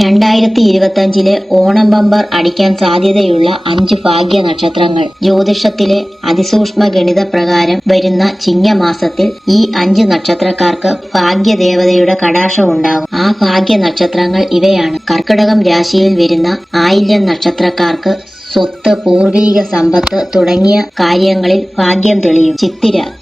രണ്ടായിരത്തി ഇരുപത്തി അഞ്ചിലെ ഓണം ബമ്പർ അടിക്കാൻ സാധ്യതയുള്ള അഞ്ച് ഭാഗ്യ നക്ഷത്രങ്ങൾ. ജ്യോതിഷത്തിലെ അതിസൂക്ഷ്മ ഗണിത പ്രകാരം വരുന്ന ചിങ്ങമാസത്തിൽ ഈ അഞ്ച് നക്ഷത്രക്കാർക്ക് ഭാഗ്യദേവതയുടെ കടാക്ഷം ഉണ്ടാകും. ആ ഭാഗ്യ നക്ഷത്രങ്ങൾ ഇവയാണ്. കർക്കിടകം രാശിയിൽ വരുന്ന ആയില്യം നക്ഷത്രക്കാർക്ക് സ്വത്ത് പൂർവീക സമ്പത്ത് തുടങ്ങിയ കാര്യങ്ങളിൽ ഭാഗ്യം തെളിയും. ചിത്തിര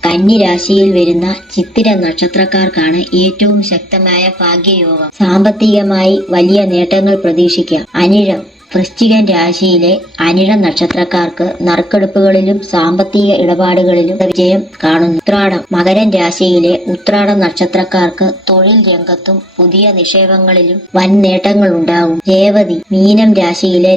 കന്നിരാശിയിൽ വരുന്ന ചിത്തിര നക്ഷത്രക്കാർക്കാണ് ഏറ്റവും ശക്തമായ ഭാഗ്യയോഗം. സാമ്പത്തികമായി വലിയ നേട്ടങ്ങൾ പ്രതീക്ഷിക്കാം. അനിഴം വൃശ്ചികൻ രാശിയിലെ അനിഴ നക്ഷത്രക്കാർക്ക് നറുക്കെടുപ്പുകളിലും സാമ്പത്തിക ഇടപാടുകളിലും വിജയം കാണുന്നു. ഉത്രാടം. മകരൻ രാശിയിലെ ഉത്രാട നക്ഷത്രക്കാർക്ക് തൊഴിൽ രംഗത്തും പുതിയ നിക്ഷേപങ്ങളിലും വൻ നേട്ടങ്ങൾ ഉണ്ടാകും. രേവതി. മീനം രാശിയിലെ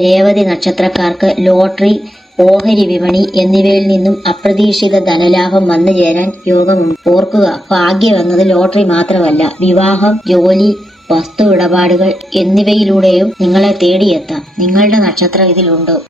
രേവതി നക്ഷത്രക്കാർക്ക് ലോട്ടറി ഓഹരി വിപണി എന്നിവയിൽ നിന്നും അപ്രതീക്ഷിത ധനലാഭം വന്നു ചേരാൻ യോഗമുണ്ട്. ഓർക്കുക ഭാഗ്യം എന്നത് ലോട്ടറി മാത്രമല്ല. വിവാഹം ജോലി വസ്തു ഇടപാടുകൾ എന്നിവയിലൂടെയും നിങ്ങളെ തേടിയെത്താം. നിങ്ങളുടെ നക്ഷത്രം ഇതിലുണ്ടോ